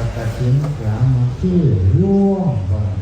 ประกาศทิ้งหลังมาที่ร่วงก่อน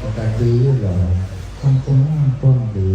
ประกาศดีเหรอทำคนงามต้นดี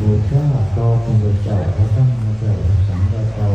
บูชาต่อพระเจ้าพระธรรมเจ้าะสังฆเจ้า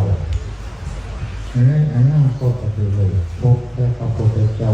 ในอนาคตก็คือเลยพบแค่พระพุทธเจ้า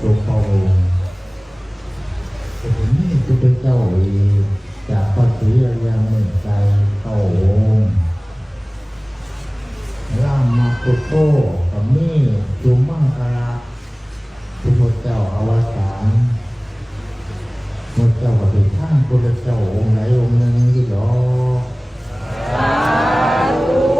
ตัวพระองค์แต่ทีนี้พุทธเจ้าอีกจากพระศรีอริยเมตไตรเข้าองค์ร่าง มาพุทโธกับมี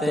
เต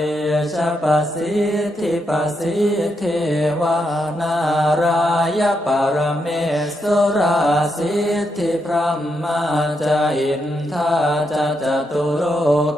ชะปสิทธิปสิทธิวานารายปรเมสุราสิทธิพระมาจอินทาจะจตุโร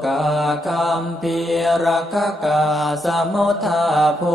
กาคัมพีรักกาสมุทาภู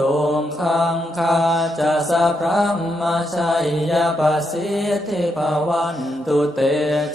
ตุงคังคาจะสะพระมชัยยปสิททิภวันตุเต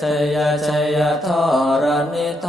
ชยชยทรณิท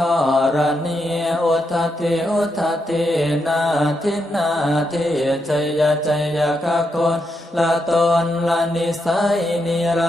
รณีอุทติอุทตินาทินาทิชยชยขคน ละตนละนิสัยนิไร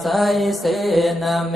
ไสเสนาเม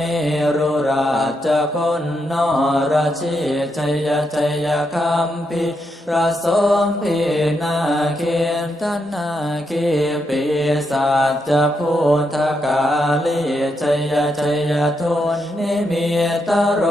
รุราชพลนอราชิชยชยคัมพีระสมพีนาเคียนตนาคีปีศาจจะพุทธกาลีชยชยทุนนิมิตโร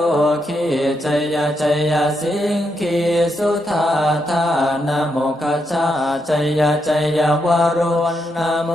คีชยชยสิงคีสุธาธานโมคชาชยชยวรุณโม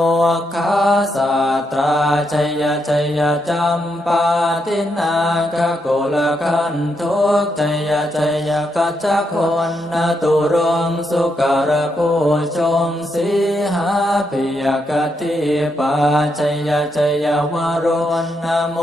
คาสาตราชยชยจำปาตินาคกุลคันทุกชยชยกัจจคนนตุรงสุการผู้ชงสีหา ปิยกติปาชยชยวรุณนโม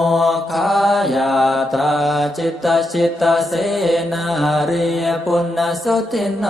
คายาตาจิตตชิตเสนารีปุณสุทิน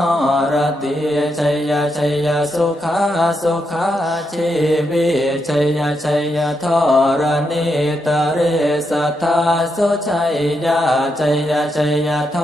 รติชยชยสุขาสุขาชีวิชยชยทรณิตเรสัทธาสุชัยยาชยชยท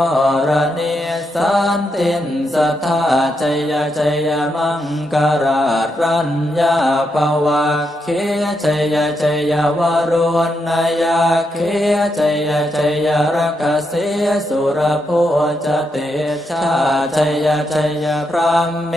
รณิสันตินสัทธาชยชยมังกรารัญญาปวะเคชยชยวรุณยาเคชยชยรักเสสุรโพจเตชาชยชยพระเม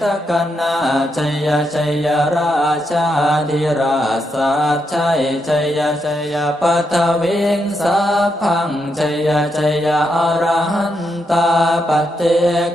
ตกนาชยชยราชาธิราสัจชัยชยชยปัทวิงสัพพังชยชยอรหันตาปเจ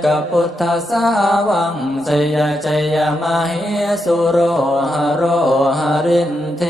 กพุทธสาวังชยชยมเหสุุโรหโรหรินเท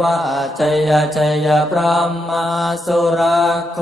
วาชยชยพระมาสุราโค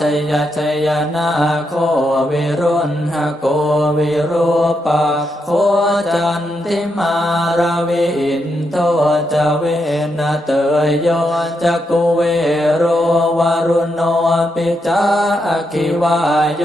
ชยชยนาโควิรุณหโกวิรูปะโคจันทิมารวิินโทจเวนะเตยโยจกุเวโรวารุโนปิจาอคิวายโย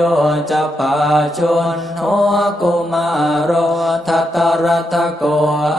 จะปาชนโหกุมาร โรทัตตรทโก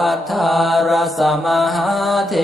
อัทธารสมหาเท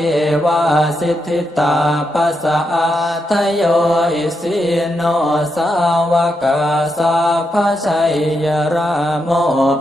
วาสิทธิตาปัสสะทโยอิสิโนสาวกาสาพชัยยราโม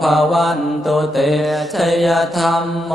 ภวันตุเตชยธรรมโม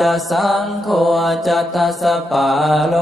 จะสังโฆจะทัสปาโล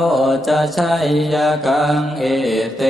จะชัยยกังเอเต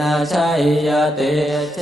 นะชัยยเตเช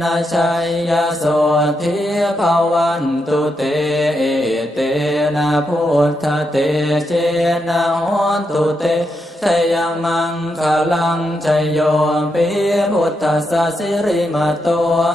นะชัยยโสทิภวันตุเตเอเตนะพุทธเตเชนะโหนตุเตชยมังคลังชยโยปิพุทธสสิริมาโต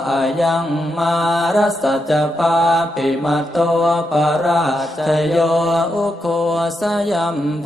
อายังมารัสจปาปิมาโตปาราชโยอุโค สยัมโพ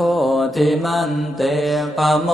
ธิมันเตปโม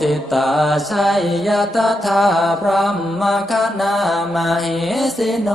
ทิตาชัยยตถาพระมคณามหิสิโน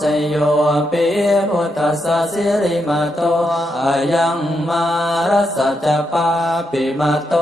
ชยโยปิพุทธสสิริมาโตอายังมารัสจปาปิมาโต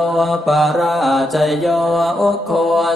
ปราจโยอุโค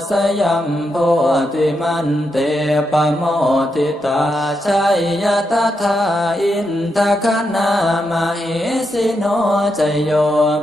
สยัมโพธิมันเตปโมทิตาชัยยตถาอินทคณามหิสิโนจโย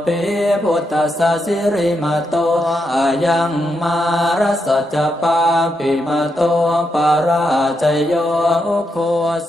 ปิพุทธสสิริมาโตอายังมารสัจปาปิมาโตปาราจโยอุโค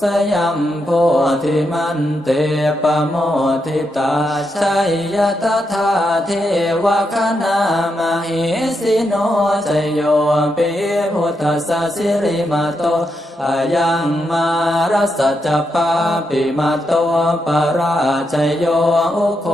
สยัมโพธิมันเตปโมทิตาชัยยตถาเทวคณามหิสิโนจโยปิพุทธสสิริมาโตอายังมารสัจจปาปิมาโตปราจโยอุโค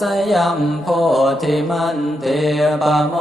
สยัมโพธิมันเตปโม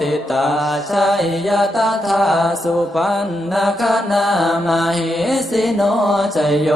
ทิตาชัยยตถาสุปันนคณามหิสิโนจโย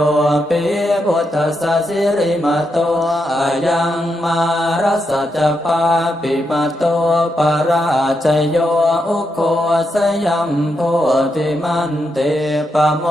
ปิพุทธสสิริมาโตอายังมารสัจจปาปิมาโตปราจโยอุโคสยัมโพธิมันเตปะโม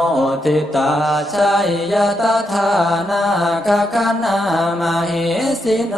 ทิตาชัยยตถานาคคณามาเหสิโน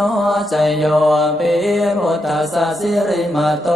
จโยปิพุทธสสิริมาโต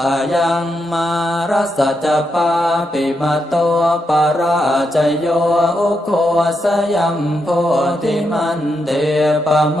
อายังมารสัจจปาปิมาโตปราจโยอุโคสยัมโพธิมันเตปโม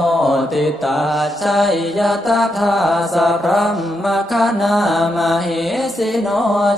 ทิตาชัยยตถาสัพพมมคณามาเหสิโน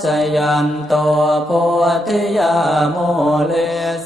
จยันโตโพธิยาโมเล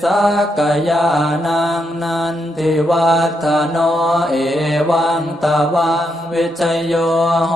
สักยานังนันทิวัฒโนเอวังตะวังวิชยโยโห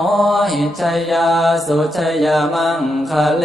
หิชยาสุชยมังคะเล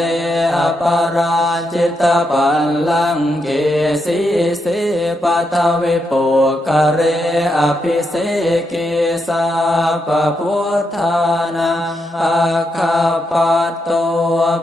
อปาราจิตปัลลังเกสีสิปะทวิปุกะเรอภิเสกิสาปพุทธานังอาคาปัตโต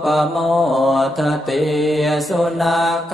ปโมทติสุนัข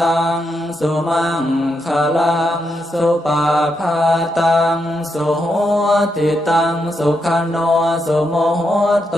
ตัง สุมังคลัง สุปาพาตัง สุโหติตัง สุขโนสุโมโหโต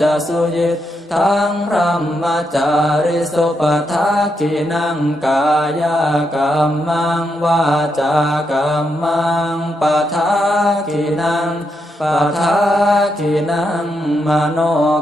จะสุยิตทังพระมจาริสุปทักขินังกายกรรมังวาจากรรมังปทักขินัง ปะทากินังมโน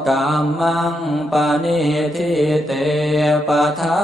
กรรมังปานิทิเตปะทา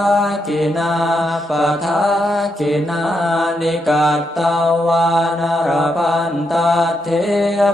กินาปะทากินานิกาตตวานารพันตาเท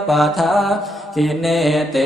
ปะทากิเนเต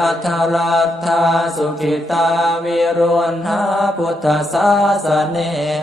อัทรัตถาสุขิตาวิรุณหาพุทธศาสเน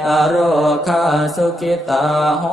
อโรคาสุขิตาโห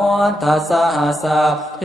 ทัสสะสะเพ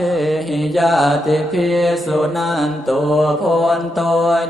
หิยาติพิสุนันตุพนโต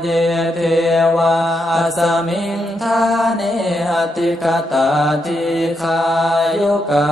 เยเทวาสมิงทาเนอติคตาทิคายุกา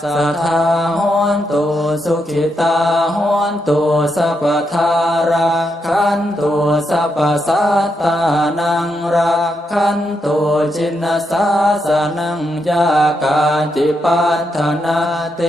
สัทธาโห นตุสุขิตาโหนตุสัพพทาราคันตุสัพพสัตตานังรักขันตุจินสาสนังยากาจิปัฏฐนาเต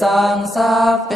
สังสัพเพ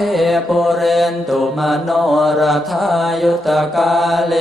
ปุเรนตุมโนรทายุตกาเล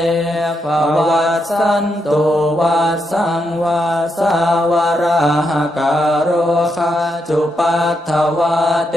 ภวัตสันตุวัสสังวาสาวราหการโรคาจุปัฏฐวาเต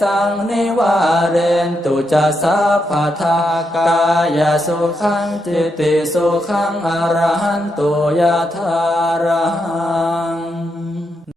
สังนิวาเรนตุจะสัพพทากายสุขังจิติสุขังอรหันตุยะธารหัง